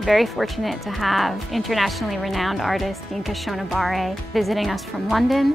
very fortunate to have internationally renowned artist Yinka Shonibare visiting us from London.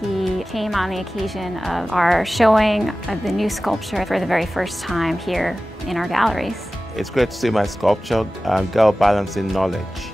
He came on the occasion of our showing of the new sculpture for the very first time here in our galleries. It's great to see my sculpture, uh, Girl Balancing Knowledge.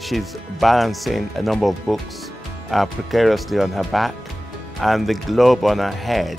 She's balancing a number of books uh, precariously on her back and the globe on her head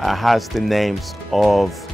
uh, has the names of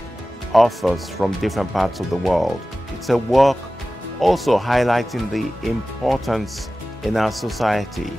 authors from different parts of the world. It's a work also highlighting the importance in our society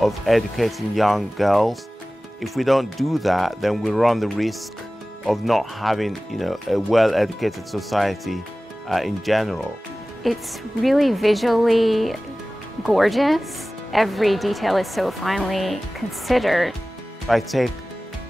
of educating young girls. If we don't do that, then we run the risk of not having, you know, a well-educated society uh, in general. It's really visually gorgeous. Every detail is so finely considered. I take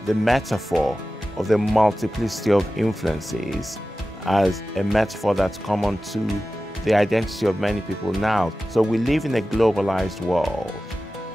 the metaphor of the multiplicity of influences as a metaphor that's common to the identity of many people now. So we live in a globalized world,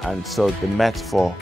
and so the metaphor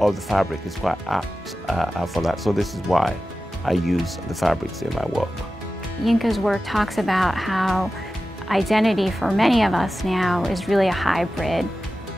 of the fabric is quite apt uh, for that. So this is why I use the fabrics in my work. Yinka's work talks about how identity for many of us now is really a hybrid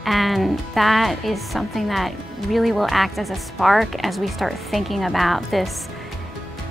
and that is something that really will act as a spark as we start thinking about this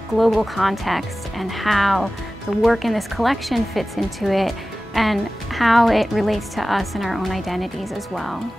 global context and how the work in this collection fits into it and how it relates to us and our own identities as well.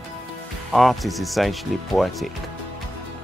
Art is essentially poetic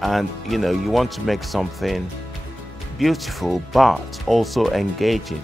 and you know you want to make something beautiful but also engaging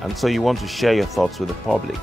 and so you want to share your thoughts with the public.